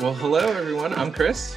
Well, hello everyone. I'm Chris.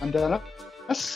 I'm Dennis.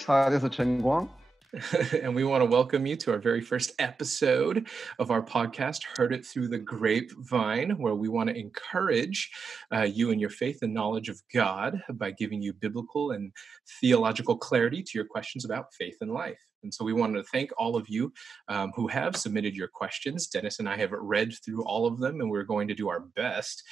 Hi, this is Chen Guang. and we want to welcome you to our very first episode of our podcast, Heard It Through the Grapevine, where we want to encourage uh, you in your faith and knowledge of God by giving you biblical and theological clarity to your questions about faith and life. And so we wanted to thank all of you um, who have submitted your questions. Dennis and I have read through all of them, and we're going to do our best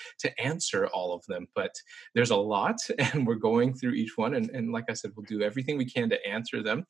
to answer all of them. But there's a lot, and we're going through each one. And, and like I said, we'll do everything we can to answer them.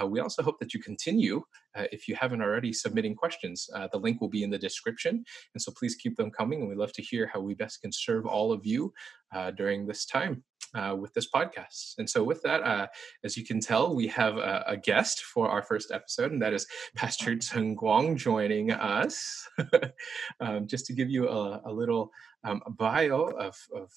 Uh, we also hope that you continue, uh, if you haven't already, submitting questions. Uh, the link will be in the description. And so please keep them coming. And we'd love to hear how we best can serve all of you uh, during this time uh, with this podcast. And so, with that, uh, as you can tell, we have a, a, guest for our first episode, and that is Pastor Chen Guang joining us. um, just to give you a, a little um, bio of, of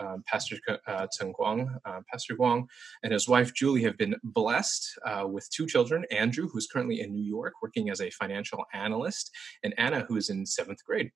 um, Pastor uh, Chen Guang, uh, Pastor Guang and his wife Julie have been blessed uh, with two children Andrew, who's currently in New York working as a financial analyst, and Anna, who is in seventh grade.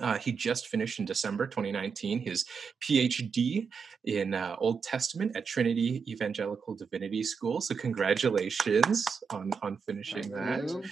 Uh, he just finished in December 2019 his PhD in uh, Old Testament at Trinity Evangelical Divinity School. So congratulations on on finishing Thank that.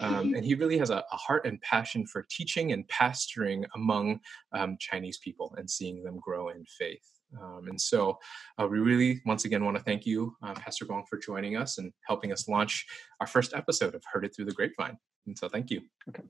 Um, and he really has a, a, heart and passion for teaching and pastoring among um, Chinese people and seeing them grow in faith. Um, and so uh, we really, once again, want to thank you, uh, Pastor Guang, for joining us and helping us launch our first episode of Heard It Through the Grapevine. And so thank you. Okay.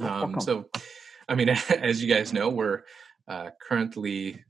Um, so I mean, as you guys know, we're uh, currently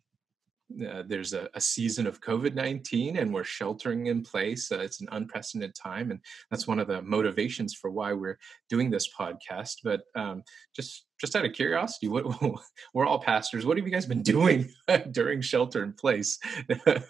uh, there's a, a, season of COVID 19 and we're sheltering in place. Uh, it's an unprecedented time. And that's one of the motivations for why we're doing this podcast. But um, just just out of curiosity, what we're all pastors. What have you guys been doing during shelter in place? um,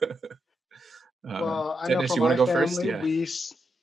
well, I Dennis, know you want to go family, first? Yeah. We,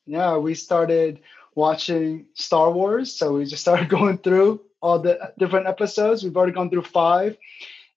yeah, we started watching Star Wars. So we just started going through all the different episodes. We've already gone through five,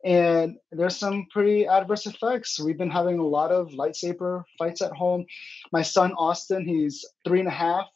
and there's some pretty adverse effects. We've been having a lot of lightsaber fights at home. My son Austin, he's three and a half.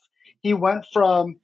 He went from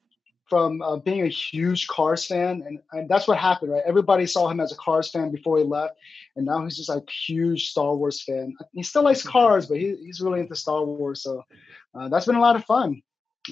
from uh, being a huge Cars fan, and, and that's what happened, right? Everybody saw him as a Cars fan before he left, and now he's just like huge Star Wars fan. He still likes cars, but he, he's really into Star Wars. So uh, that's been a lot of fun.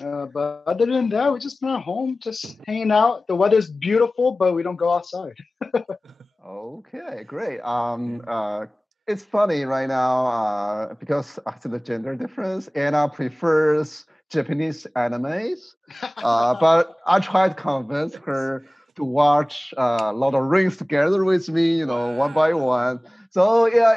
Uh, but other than that, we just been at home, just hanging out. The weather's beautiful, but we don't go outside. okay, great. Um, uh, it's funny right now uh, because after the gender difference, Anna prefers Japanese animes, uh, but I tried to convince her to watch uh, Lord of Rings together with me, you know, one by one. So yeah,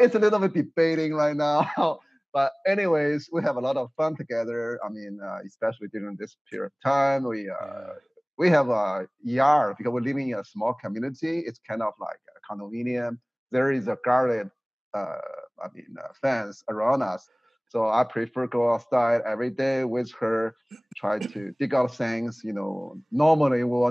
it's a little bit debating right now. But anyways, we have a lot of fun together. I mean, uh, especially during this period of time, we uh, we have a yard because we're living in a small community. It's kind of like a condominium. There is a guarded, uh, I mean, uh, fence around us. So I prefer go outside every day with her, try to dig out things. You know, normally we will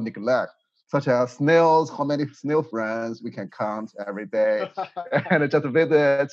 neglect, such as snails. How many snail friends we can count every day, and just visit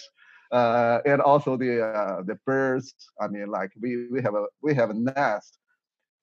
uh, and also the uh, the birds. I mean, like we we have a we have a nest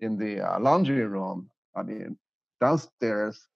in the uh, laundry room. I mean, downstairs,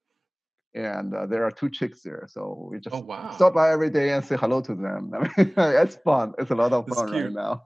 and uh, there are two chicks there. So we just oh, wow. stop by every day and say hello to them. I mean, it's fun. It's a lot of fun right now.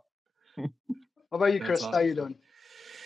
How about you, Chris? Awesome. How you doing?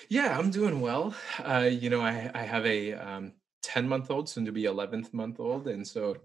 Yeah, I'm doing well. Uh, you know, I I have a um, 10 month old, soon to be 11th month old, and so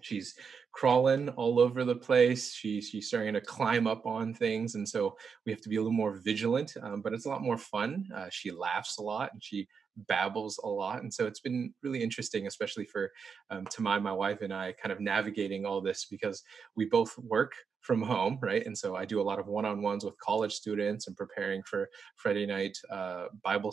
she's crawling all over the place. She, she's starting to climb up on things. And so we have to be a little more vigilant, um, but it's a lot more fun. Uh, she laughs a lot and she babbles a lot. And so it's been really interesting, especially for um, Tamai, my wife, and I kind of navigating all this because we both work from home, right? And so I do a lot of one-on-ones with college students and preparing for Friday night uh, Bible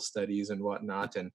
studies and whatnot. And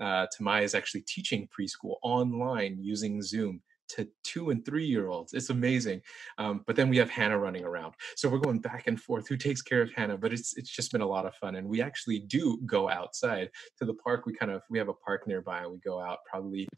uh, Tamai is actually teaching preschool online using Zoom to two and three year olds. It's amazing. Um, but then we have Hannah running around. So we're going back and forth who takes care of Hannah, but it's it's just been a lot of fun. And we actually do go outside to the park. We kind of we have a park nearby and we go out probably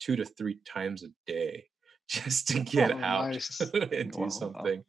two to three times a day just to get oh, out nice. and do wow. something.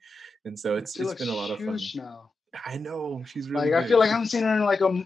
And so it's it's been a lot of fun. Now. I know she's really like. I feel like I haven't seen her in like a,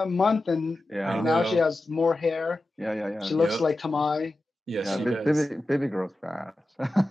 a month, and, yeah, now she has more hair. Yeah, yeah, yeah. She looks yep. like Tamai. Yes, yeah, baby, baby grows fast.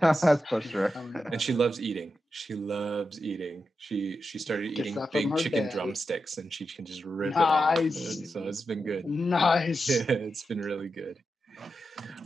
That's for sure. And she loves eating. She loves eating. She she started eating big chicken dad. drumsticks, and she can just rip nice. it off. so it's been good. Nice. Yeah, it's been really good.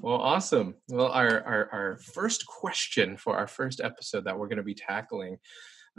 Well, awesome. Well, our, our, our first question for our first episode that we're going to be tackling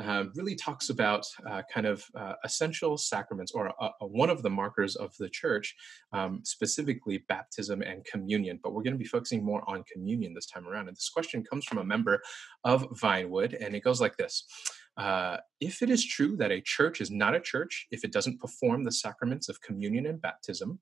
uh, really talks about uh, kind of uh, essential sacraments or uh, uh, one of the markers of the church, um, specifically baptism and communion. But we're going to be focusing more on communion this time around. And this question comes from a member of Vinewood, and it goes like this. Uh, if it is true that a church is not a church if it doesn't perform the sacraments of communion and baptism,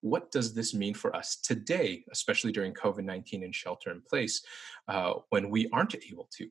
what does this mean for us today, especially during COVID 19 and shelter in place, uh, when we aren't able to?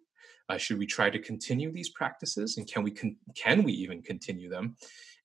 Uh, should we try to continue these practices and can we con- can we even continue them?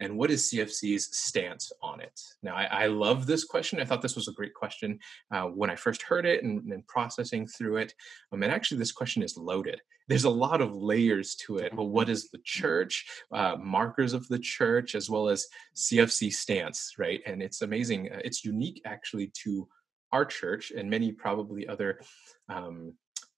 And what is CFC's stance on it? Now, I, I love this question. I thought this was a great question uh, when I first heard it and, and processing through it. Um, and actually, this question is loaded. There's a lot of layers to it. Well, what is the church? Uh, markers of the church, as well as CFC stance, right? And it's amazing. Uh, it's unique actually to our church and many probably other um,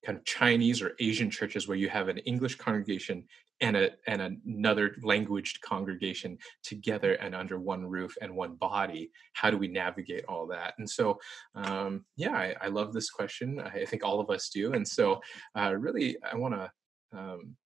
kind of Chinese or Asian churches where you have an English congregation and a and another languaged congregation together and under one roof and one body. How do we navigate all that? And so, um, yeah, I, I, love this question. I think all of us do. And so, uh, really, I want to. Um,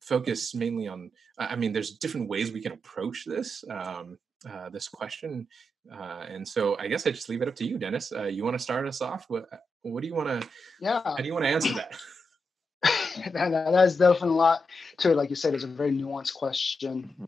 focus mainly on i mean there's different ways we can approach this um, uh, this question uh, and so I guess I just leave it up to you, Dennis. Uh, you want to start us off? What What do you want to? Yeah. How do you want to answer that? that, that's definitely a lot to it. Like you said, it's a very nuanced question, mm-hmm.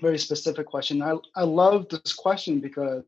very specific question. I I love this question because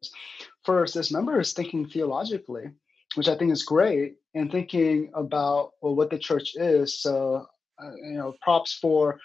first, this member is thinking theologically, which I think is great, and thinking about well what the church is. So uh, you know, props for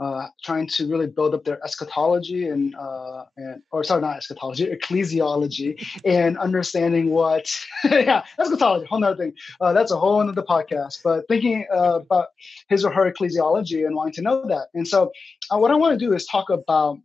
uh, trying to really build up their eschatology and uh, and or sorry, not eschatology, ecclesiology, and understanding what yeah, eschatology, whole other thing. Uh, that's a whole another podcast. But thinking uh, about his or her ecclesiology and wanting to know that, and so uh, what I want to do is talk about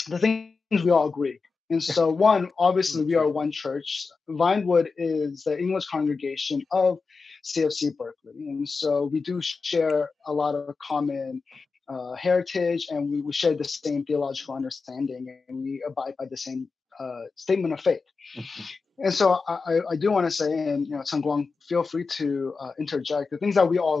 the things we all agree. And so, one, obviously, we are one church. Vinewood is the English congregation of CFC Berkeley. And so we do share a lot of common uh, heritage and we, we share the same theological understanding and we abide by the same uh, statement of faith. Mm-hmm. And so I, I do want to say, and you know, Chen Guang, feel free to uh, interject the things that we all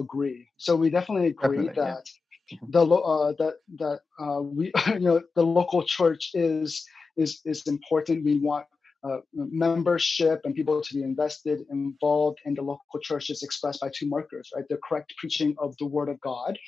agree. So we definitely agree definitely, that yeah. Mm-hmm. the uh, that that uh, we you know the local church is is is important. We want uh, membership and people to be invested, involved in the local church is expressed by two markers, right? The correct preaching of the word of God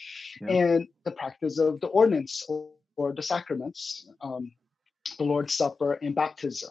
yeah. and the practice of the ordinance or, or the sacraments, um, the Lord's Supper and baptism.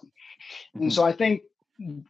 Mm-hmm. And so I think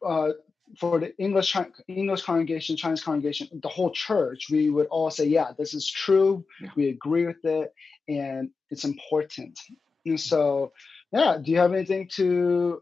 uh, for the English English congregation, Chinese congregation, the whole church, we would all say, yeah, this is true. Yeah. We agree with it, and it's important. And so, yeah, do you have anything to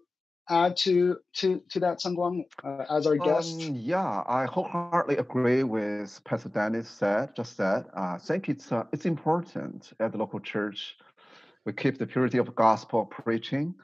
add to to to that, Chen Guang, uh, as our guest? Um, yeah, I wholeheartedly agree with Pastor Dennis said just said. Uh, I think it's uh, it's important at the local church we keep the purity of gospel preaching,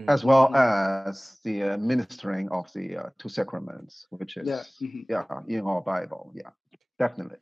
mm-hmm. as well as the uh, ministering of the uh, two sacraments, which is yeah, mm-hmm. yeah in our Bible. Yeah, definitely.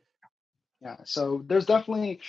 Yeah, so there's definitely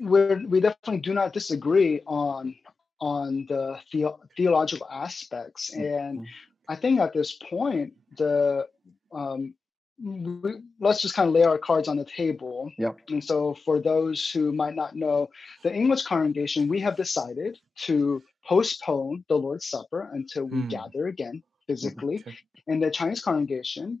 we we definitely do not disagree on on the, the theological aspects. Mm-hmm. And I think at this point, the um, we, let's just kind of lay our cards on the table. Yeah. And so, for those who might not know, the English congregation, we have decided to postpone the Lord's Supper until we mm. gather again physically. Okay. And the Chinese congregation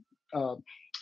uh,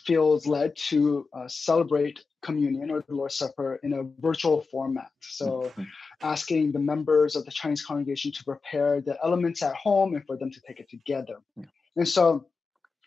feels led to uh, celebrate communion or the Lord's Supper in a virtual format. So, mm-hmm. Asking the members of the Chinese congregation to prepare the elements at home and for them to take it together. Yeah. And so,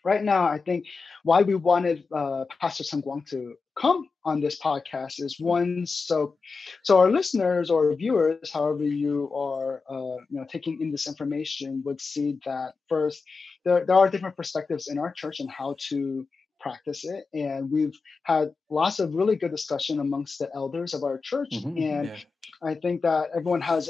right now, I think why we wanted uh, Pastor Chen Guang to come on this podcast is one so so our listeners or viewers however you are uh, you know taking in this information would see that first there, there are different perspectives in our church and how to practice it. And we've had lots of really good discussion amongst the elders of our church. Mm-hmm. And yeah. I think that everyone has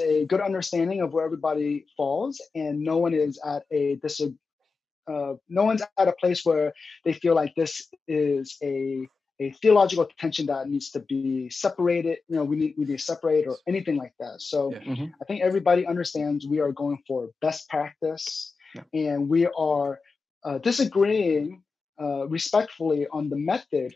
a good understanding of where everybody falls, and no one is at a dis- uh, no one's at a place where they feel like this is a a theological tension that needs to be separated. You know, we need we need to separate or anything like that. So yeah. mm-hmm. I think everybody understands we are going for best practice, yeah. and we are uh, disagreeing uh, respectfully on the method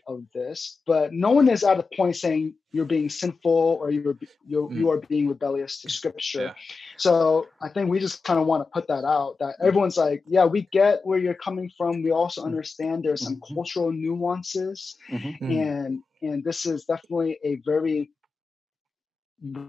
of this, but no one is at a point saying you're being sinful or you're you're mm. you are being rebellious to Scripture. Yeah. So I think we just kind of want to put that out that mm. everyone's like, yeah, we get where you're coming from. We also mm. understand there's some mm-hmm. cultural nuances, mm-hmm. Mm. and and this is definitely a very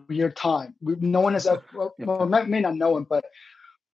weird time. We, no one is, well, may not know him, but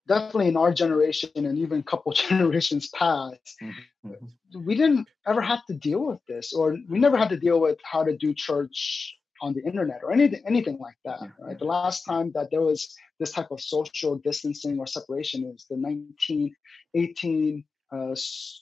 definitely in our generation and even a couple generations past, mm-hmm. we didn't ever have to deal with this, or we never had to deal with how to do church on the internet or anything anything like that. Right. The last time that there was this type of social distancing or separation is the 1918 uh,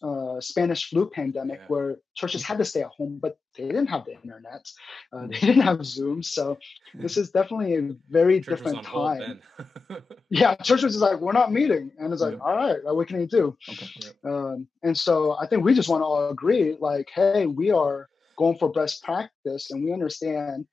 uh, Spanish flu pandemic yeah. where churches had to stay at home, but they didn't have the internet, uh, they mm-hmm. didn't have Zoom. So this is definitely a very church different time. yeah, church was like, we're not meeting, and it's like, yeah. all right, what can you do? Okay. Um, and so I think we just want to all agree, like, hey, we are going for best practice, and we understand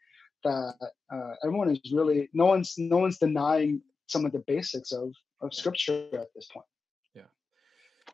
that uh, everyone is really no one's no one's denying some of the basics of of scripture at this point.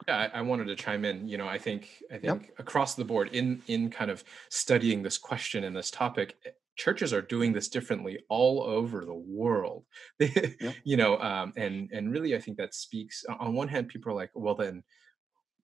Yeah, I, I, wanted to chime in. You know, I think I think yep. across the board in in kind of studying this question and this topic, eh, churches are doing this differently all over the world. yep. You know, um, and and really, I think that speaks. On one hand, people are like, well, then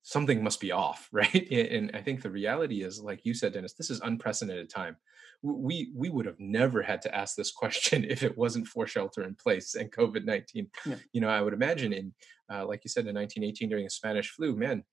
something must be off, right? And I think the reality is, like you said, Dennis, this is unprecedented time. We we would have never had to ask this question if it wasn't for shelter in place and COVID nineteen. Yeah. You know, I would imagine in uh, like you said, in 1918 during the Spanish flu, man,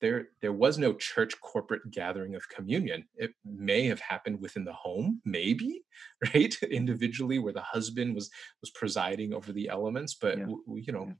there there was no church corporate gathering of communion. It may have happened within the home, maybe, right, individually, where the husband was was presiding over the elements, but yeah. w- you know. Yeah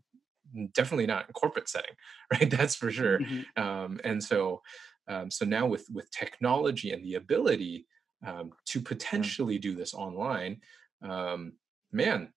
definitely not in corporate setting right that's for sure mm-hmm. um, and so um, so now with with technology and the ability um, to potentially yeah. do this online um, man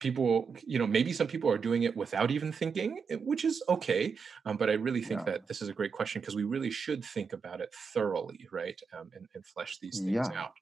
people you know maybe some people are doing it without even thinking eh, which is okay um, but i really think yeah. that this is a great question because we really should think about it thoroughly right um, and, and, flesh these things yeah. out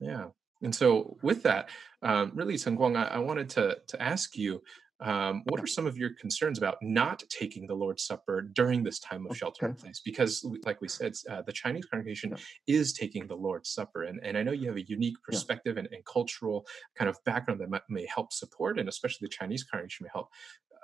yeah and so with that um, really Sun Guang, I, I wanted to to ask you um, what are some of your concerns about not taking the Lord's Supper during this time of shelter in place? Because, like we said, uh, the Chinese congregation yeah. is taking the Lord's Supper, and, and I know you have a unique perspective yeah. and, and, cultural kind of background that might, may help support, and especially the Chinese congregation may help.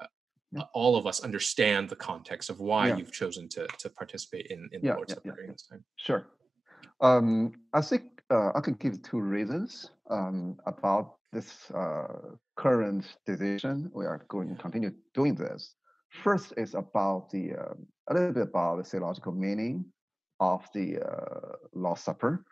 Uh, yeah. all of us understand the context of why you've chosen to to participate in, in the Lord's Supper during this time. Sure. Um, I think uh, I can give two reasons um, about this uh, current decision, we are going to continue doing this. First is about the uh, a little bit about the theological meaning of the uh, Lord's Supper.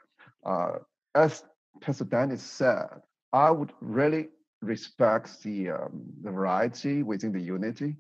Uh, as Pastor Dennis said, I would really respect the um, the variety within the unity,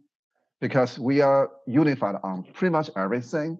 because we are unified on pretty much everything.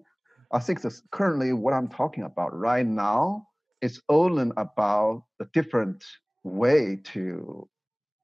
I think this currently what I'm talking about right now is only about the different way to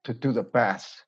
to do the best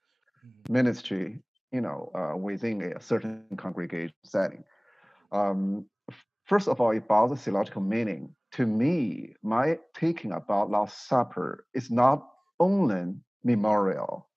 mm-hmm. ministry you know uh, within a certain congregation setting. Um, first of all about the theological meaning. To me my thinking about last supper is not only memorial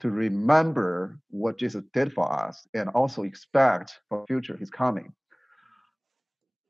to remember what jesus did for us and also expect for future his coming.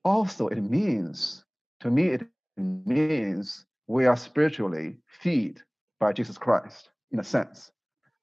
Also it means to me it means we are spiritually fed by Jesus Christ in a sense.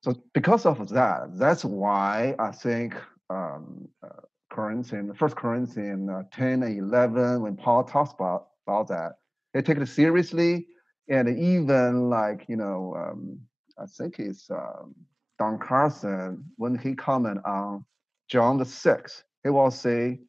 So because of that, that's why I think um, uh, Corinthians, First Corinthians uh, 10 and 11, when Paul talks about, about that, they take it seriously. And even like, you know, um, I think it's um, Don Carson, when he comment on John the 6th, he will say,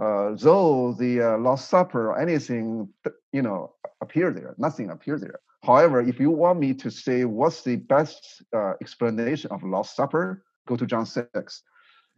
uh, though the uh, Last Supper or anything, you know, appear there, nothing appears there. However, if you want me to say what's the best uh, explanation of Last Supper, go to John 6.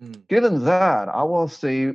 Mm. Given that, I will say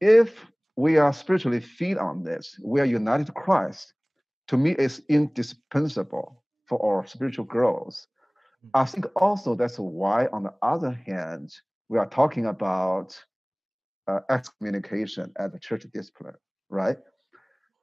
if we are spiritually feed on this, we are united to Christ, to me, it's indispensable for our spiritual growth. Mm. I think also that's why, on the other hand, we are talking about uh, excommunication as a church discipline, right?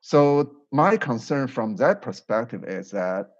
So my concern from that perspective is that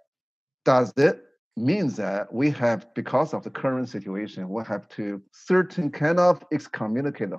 does it mean that we have, because of the current situation, we have to certain kind of excommunicate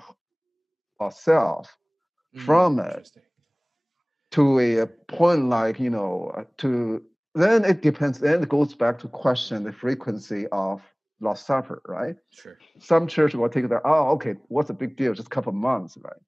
ourselves mm, from it to a point like you know to then it depends then it goes back to question the frequency of last supper right? Sure. Some church will take that oh okay what's the big deal? Just a couple months right?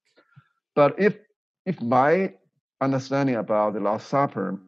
But if if my understanding about the last supper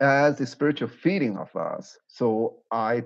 as the spiritual feeding of us so i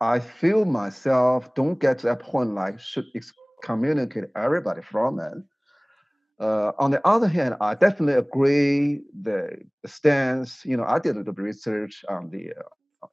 i feel myself don't get to that point like should communicate everybody from it. Uh, on the other hand, I definitely agree the, the stance. You know, I did a little research on the uh,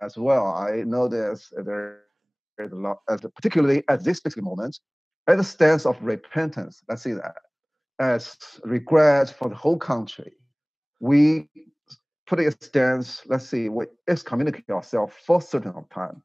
as well. I noticed there is a lot, as particularly at this specific moment, as a stance of repentance. Let's see that as regret for the whole country. We put a stance. Let's see, we excommunicate ourselves for a certain time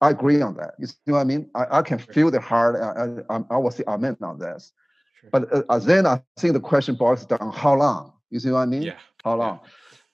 I agree on that. You see what I mean? I, I can feel the heart. I, I, I will say amen on this. Sure. But uh, then I think the question boils down how long? You see what I mean? Yeah. How long?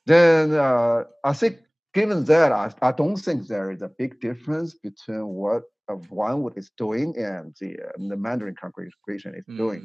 Then uh, I think, given that, I, I don't think there is a big difference between what uh, Vinewood is doing and the, uh, the Mandarin congregation is mm, doing.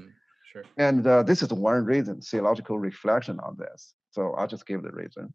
Sure. And uh, this is one reason, theological reflection on this. So I'll just give the reason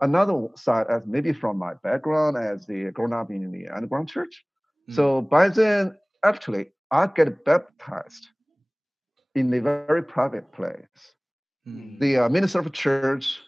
another side as maybe from my background as the grown up in the underground church. Mm. So by then, actually, I get baptized in a very private place. Mm. The uh, minister of church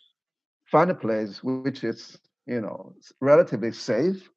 find a place which is you know relatively safe,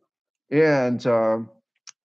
and uh,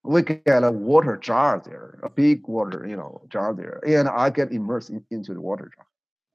we get a water jar there, a big water you know jar there, and I get immersed in, into the water jar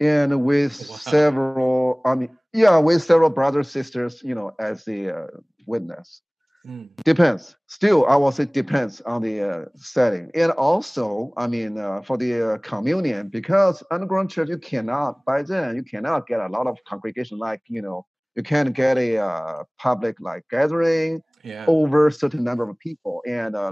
and with wow. several i mean yeah with several brothers sisters you know as the uh, witness mm. depends still i will say depends on the uh, setting and also i mean uh, for the uh, communion because underground church you cannot by then you cannot get a lot of congregation like you know you can't get a uh, public like gathering yeah. over a certain number of people and uh,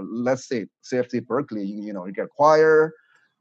let's say cfc berkeley you, you know you get choir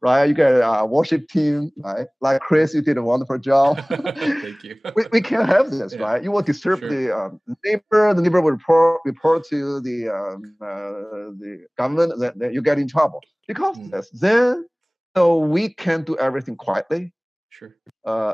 right? You get a worship team, right? Like Chris, you did a wonderful job. Thank you. we, we can't have this, yeah. right? You will disturb sure. the um, neighbor. The neighbor will report report to the um, uh, the government that, that, you get in trouble because mm. this. Then, so we can do everything quietly. Sure. Uh,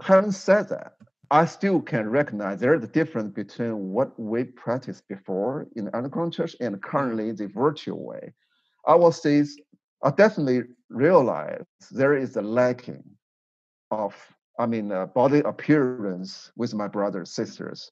having said that, I still can recognize there is a difference between what we practiced before in the underground church and currently the virtual way. I will say I definitely realize there is a lacking of, I mean, uh, body appearance with my brothers sisters.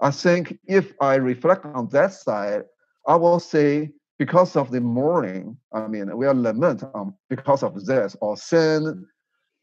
I think if I reflect on that side, I will say because of the mourning, I mean, we are lament um, because of this or sin,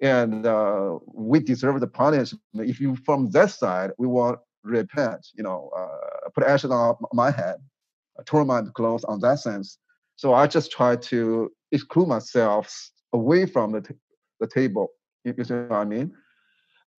and uh, we deserve the punishment. If you from that side, we want repent, you know, uh, put ashes on my head, turn my clothes on that sense. So I just try to exclude myself away from the, t- the table. You, you see what I mean?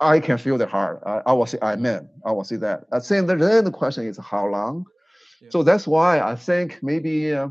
I can feel the heart. I, I will say amen. I will say that. I think then the question is how long? Yeah. So that's why I think maybe uh,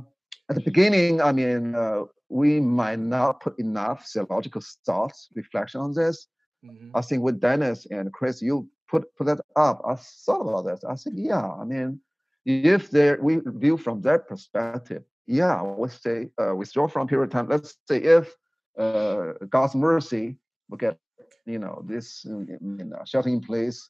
at the beginning, I mean, uh, we might not put enough theological thoughts, reflection on this. Mm-hmm. I think with Dennis and Chris, you put put that up. I thought about this. I said, yeah. I mean, if there we view from that perspective, yeah, we say uh, withdraw from period of time. Let's say if uh, God's mercy will get, you know, this uh, shelter in place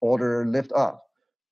order lift up,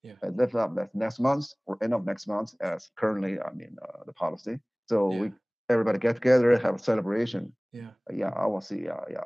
yeah. Uh, lift up that next month or end of next month as currently, I mean, uh, the policy. So yeah. we everybody get together, have a celebration. Yeah, uh, yeah, I will see. Yeah, yeah,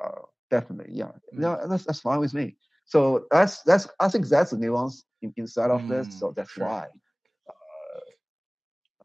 definitely. Yeah, mm. yeah, that's that's fine with me. So that's that's I think that's the nuance in, inside of mm, this. So that's sure. why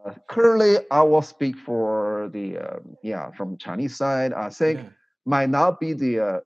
uh, currently, I will speak for the uh, yeah from Chinese side. I think yeah. might not be the uh,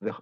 the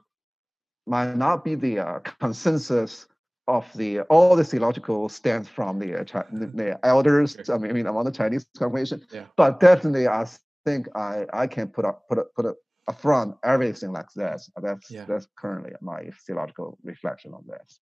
might not be the uh, consensus of the all the theological stands from the uh, the, the, elders. I mean, I mean among the Chinese congregation. Yeah. But definitely, I think I I can put up put up put up front everything like this. That's yeah. that's currently my theological reflection on this.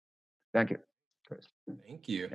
Thank you. Chris. Thank you.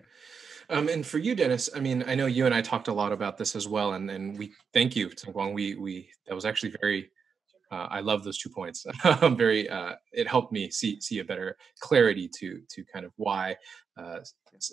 Um, and for you, Dennis, I mean, I know you and I talked a lot about this as well, and and we thank you, Guang. We we that was actually very. Uh, I love those two points. very. Uh, it helped me see see a better clarity to to kind of why uh,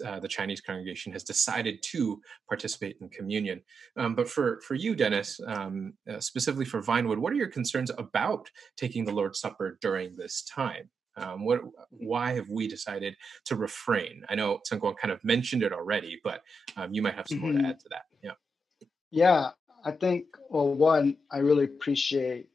uh, the Chinese congregation has decided to participate in communion. Um, but for for you, Dennis, um, uh, specifically for Vinewood, what are your concerns about taking the Lord's Supper during this time? Um, what, why have we decided to refrain? I know Guang kind of mentioned it already, but um, you might have some mm-hmm. more to mm-hmm. add to that. Yeah. Yeah, I think, well, one, I really appreciate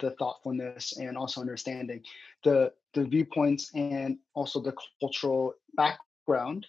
the thoughtfulness and also understanding the the viewpoints and also the cultural background.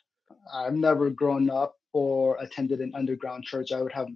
I've never grown up or attended an underground church. I would have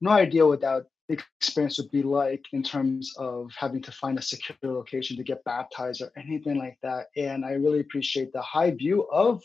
no idea what that experience would be like in terms of having to find a secure location to get baptized or anything like that. And I really appreciate the high view of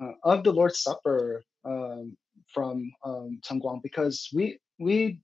uh, of the Lord's Supper um, from um, Guang because we we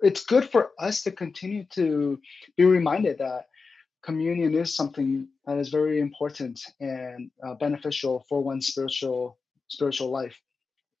it's good for us to continue to be reminded that communion is something that is very important and uh, beneficial for one's spiritual spiritual life.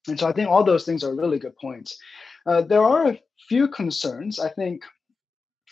And so I think all those things are really good points. Uh, there are a few concerns. I think,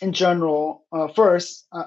in general, uh, first, uh,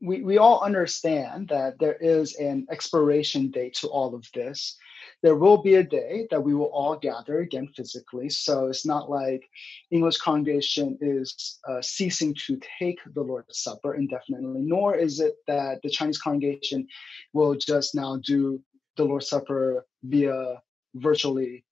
we, we all understand that there is an expiration date to all of this. There will be a day that we will all gather again physically. So it's not like English congregation is uh, ceasing to take the Lord's Supper indefinitely, nor is it that the Chinese congregation will just now do the Lord's Supper via virtually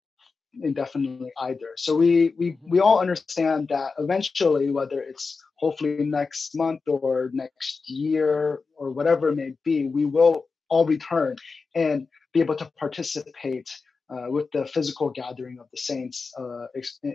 indefinitely either. So we we we all understand that eventually, whether it's hopefully next month or next year or whatever it may be, we will all return and be able to participate uh, with the physical gathering of the saints uh,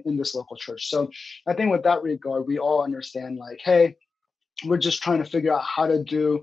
in this local church. So I think with that regard, we all understand like, hey, we're just trying to figure out how to do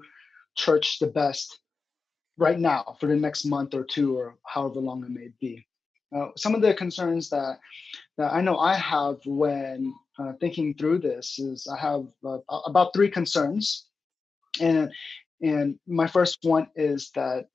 church the best right now for the next month or two or however long it may be. Uh, some of the concerns that that I know I have when uh, thinking through this is I have uh, about three concerns, and and my first one is that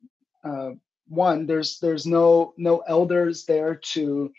uh, one there's there's no no elders there to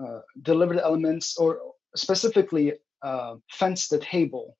uh, deliver the elements or specifically uh, fence the table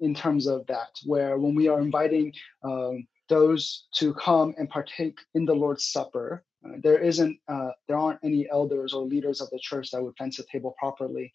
in terms of that where when we are inviting um, those to come and partake in the Lord's Supper uh, there isn't, uh, there aren't any elders or leaders of the church that would fence the table properly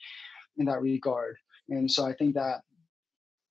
in that regard. And so I think that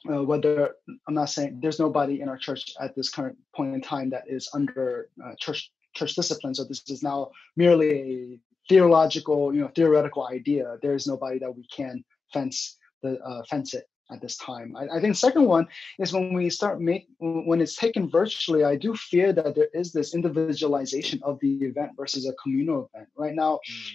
uh, whether I'm not saying there's nobody in our church at this current point in time that is under uh, church church discipline. So this is now merely a theological, you know, theoretical idea. There is nobody that we can fence the uh, fence it at this time. I, I, think second one is when we start make when it's taken virtually, I do fear that there is this individualization of the event versus a communal event. Right now, mm.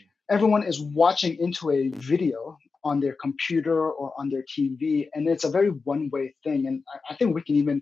everyone is watching into a video on their computer or on their TV, and it's a very one-way thing. And I, I think we can even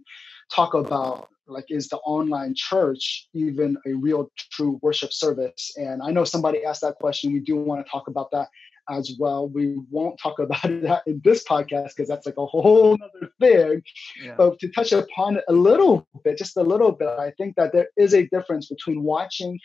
talk about like is the online church even a real true worship service and i know somebody asked that question we do want to talk about that as well. We won't talk about that in this podcast because that's like a whole other thing. Yeah. But to touch upon it a little bit, just a little bit, I think that there is a difference between watching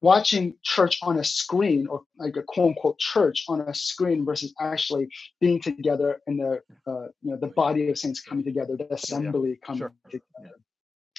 watching church on a screen or like a quote unquote church on a screen versus actually being together in the uh, you know the body of saints coming together, the assembly yeah, coming sure. together.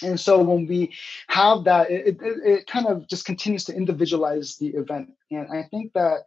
And so when we have that, it, it, it kind of just continues to individualize the event. And I think that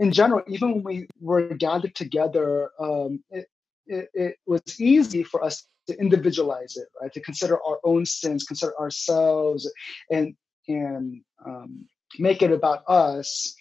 in general, even when we were gathered together, um, it, it, it, was easy for us to individualize it, right? To consider our own sins, consider ourselves, and and um, make it about us,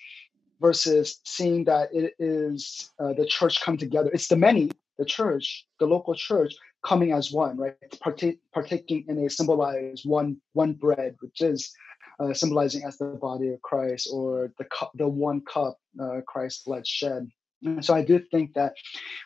versus seeing that it is uh, the church come together. It's the many, the church, the local church, coming as one, right? Partake, partaking in a symbolized one one bread, which is uh, symbolizing as the body of Christ or the cup, the one cup uh, Christ's blood shed. And so I do think that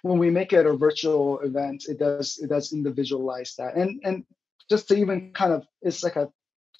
when we make it a virtual event, it does it does individualize that. And and just to even kind of it's like a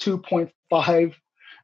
2.5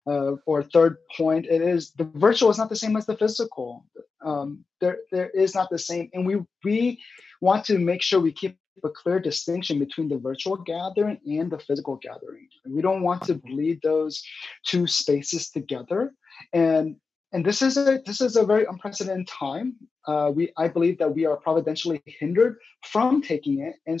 uh, or third point, it is the virtual is not the same as the physical. Um, there there is not the same, and we we want to make sure we keep a clear distinction between the virtual gathering and the physical gathering. We don't want to bleed those two spaces together. And and this is a this is a very unprecedented time. Uh, we I believe that we are providentially hindered from taking it, and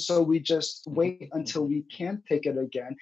so we just wait until we can take it again.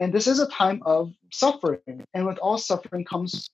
And this is a time of suffering, and with all suffering comes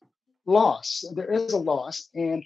loss. There is a loss, and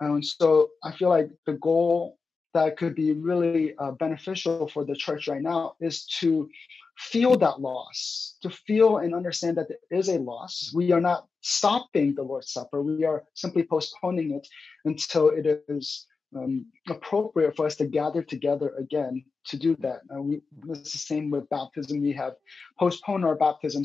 um, so I feel like the goal that could be really uh, beneficial for the church right now is to feel that loss, to feel and understand that there is a loss. We are not stopping the Lord's Supper, we are simply postponing it until it is um, appropriate for us to gather together again to do that. Uh, we, it's the same with baptism. We have postponed our baptism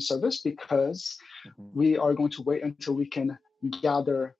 service because mm-hmm. we are going to wait until we can gather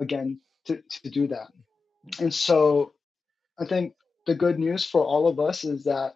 again to, to do that. And so I think the good news for all of us is that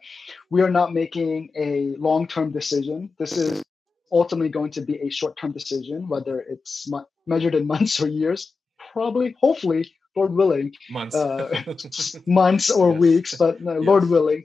we are not making a long term decision. This is ultimately going to be a short term decision, whether it's measured in months or years, probably, hopefully, Lord willing, months, uh, months or yes. weeks, but uh, yes. Lord willing.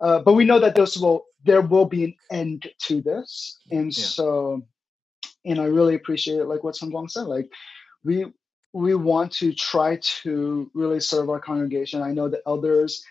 Uh, but we know that this will there will be an end to this, and yeah. so, and I really appreciate it, like what Sun Guang said. Like we we want to try to really serve our congregation. I know the elders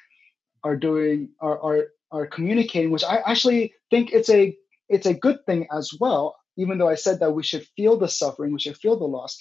are doing are are are communicating, which I actually think it's a it's a good thing as well. Even though I said that we should feel the suffering, we should feel the loss.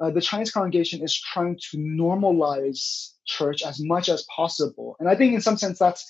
Uh, the Chinese congregation is trying to normalize church as much as possible, and I think in some sense that's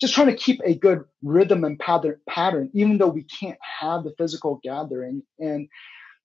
just trying to keep a good rhythm and pattern. Pattern, even though we can't have the physical gathering, and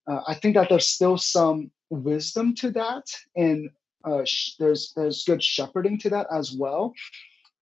uh, I think that there's still some wisdom to that, and uh, sh- there's there's good shepherding to that as well.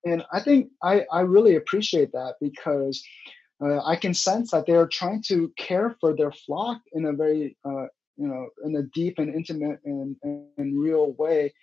And I think I I really appreciate that because uh, I can sense that they're trying to care for their flock in a very uh, you know in a deep and intimate and, and real way.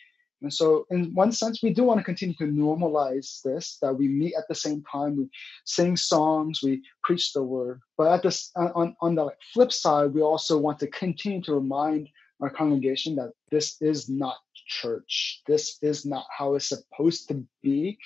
And so, in one sense, we do want to continue to normalize this that we meet at the same time, we sing songs, we preach the word. But at this, on, on the flip side, we also want to continue to remind our congregation that this is not church. This is not how it's supposed to be.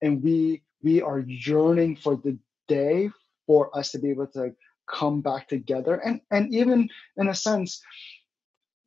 And we we are yearning for the day for us to be able to come back together. And and even in a sense,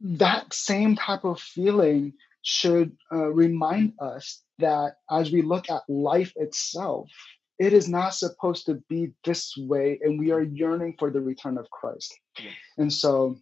that same type of feeling should uh, remind us that as we look at life itself, it is not supposed to be this way, and we are yearning for the return of Christ. Yes. And so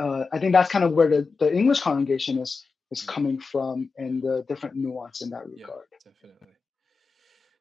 uh, I think that's kind of where the, the English congregation is is mm-hmm. coming from and the different nuance in that regard. Yeah, definitely.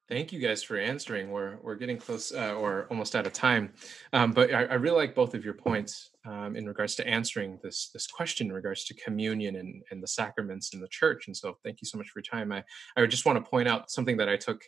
Thank you guys for answering. We're we're getting close uh, or almost out of time, um, but I, I, really like both of your points um, in regards to answering this this question in regards to communion and, and the sacraments in the church. And so, thank you so much for your time. I I just want to point out something that I took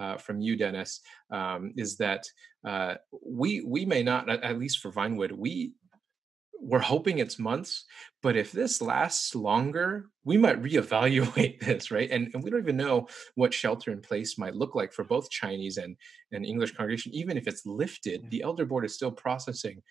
uh, from you, Dennis, um, is that uh, we we may not, at least for Vinewood, we we're hoping it's months, but if this lasts longer, we might reevaluate this, right? And, and we don't even know what shelter in place might look like for both Chinese and, and English congregation. Even if it's lifted, the elder board is still processing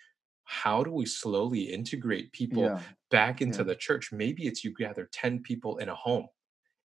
how do we slowly integrate people yeah. back into yeah. the church? Maybe it's you gather 10 people in a home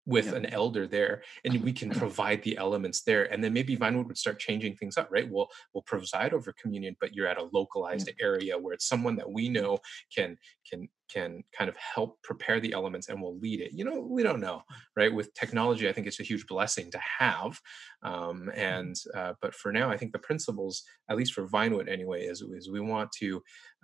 with yeah. an elder there and we can provide the elements there and then maybe vinewood would start changing things up right we'll we'll preside over communion but you're at a localized yeah. area where it's someone that we know can can can kind of help prepare the elements and will lead it you know we don't know right with technology i think it's a huge blessing to have um, mm-hmm. and uh, but for now i think the principles at least for vinewood anyway is, is we want to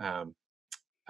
um,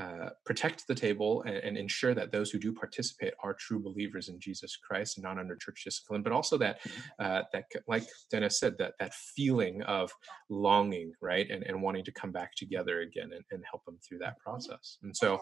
uh, protect the table and, and, ensure that those who do participate are true believers in Jesus Christ and not under church discipline, but also that mm-hmm. uh, that like Dennis said that that feeling of longing, right, and, and wanting to come back together again and, and help them through that process. And so,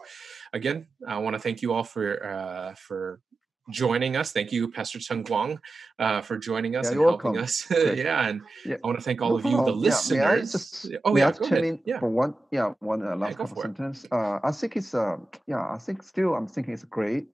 again, I want to thank you all for uh, for joining us. Thank you, Pastor Sun Guang, uh, for joining us yeah, and helping welcome. us. yeah, and yeah. I want to thank all of you, the listeners. Yeah, I just, oh yeah, go ahead. yeah. for one, yeah, one uh, last couple sentence. Uh, I think it's, uh, yeah, I think still, I'm thinking it's a great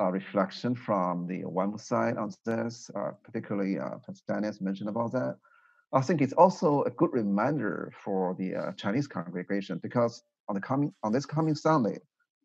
uh, reflection from the one side on this, uh, particularly uh, Pastor Dennis mentioned about that. I think it's also a good reminder for the uh, Chinese congregation because on the coming on this coming Sunday,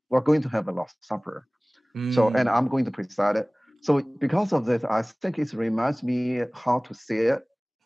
we're going to have a Last Supper. Mm. So, and mm. I'm going to preside it. So because of this, I think it reminds me how to see it,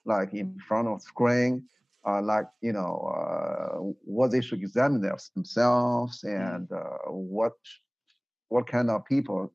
like in front of screen, uh, like you know uh, what they should examine themselves mm-hmm. and uh, what what kind of people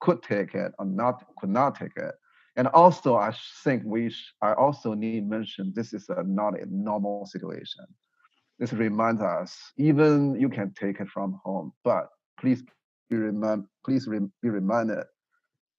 could take it or not could not take it. And also, I think we sh- I also need mention this is a, not a normal situation. This reminds us even you can take it from home, but please be remind please re- be reminded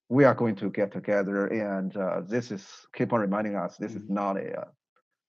we are going to get together and uh, this is keep on reminding us this is mm-hmm. not a uh,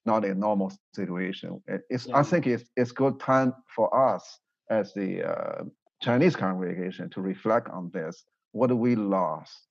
not a normal situation it's yeah. i think it's it's good time for us as the uh, chinese congregation to reflect on this what do we lost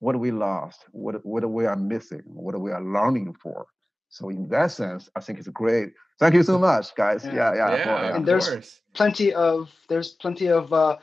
what do we lost what what we are missing what we are longing for so in that sense i think it's great thank you so much guys yeah yeah, yeah, yeah, for, yeah. and there's plenty of there's plenty of uh,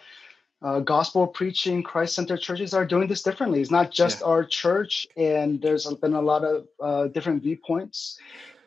uh, gospel preaching Christ centered churches are doing this differently. It's not just yeah. our church, and there's been a lot of uh, different viewpoints.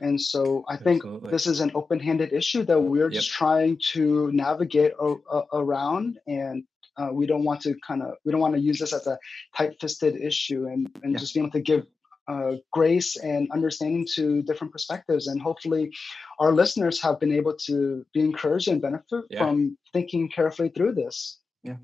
And so I think Absolutely. this is an open handed issue that we're yep. just trying to navigate o- o- around. And uh, we don't want to kind of, we don't want to use this as a tight fisted issue and, and yeah. just be able to give uh, grace and understanding to different perspectives. And hopefully, our listeners have been able to be encouraged and benefit yeah. from thinking carefully through this yeah.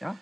Yeah.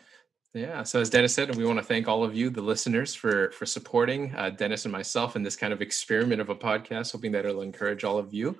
Yeah. So as dennis said we want to thank all of you the listeners for for supporting uh, dennis and myself in this kind of experiment of a podcast hoping that it'll encourage all of you.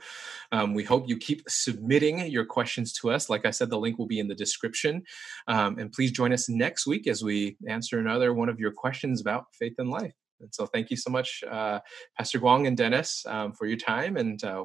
Um, we hope you keep submitting your questions to us. Like i said the link will be in the description. Um, and please join us next week as we answer another one of your questions about faith and life. And so thank you so much uh, pastor guang and dennis um, for your time and uh,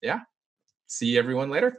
yeah see everyone later.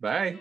Bye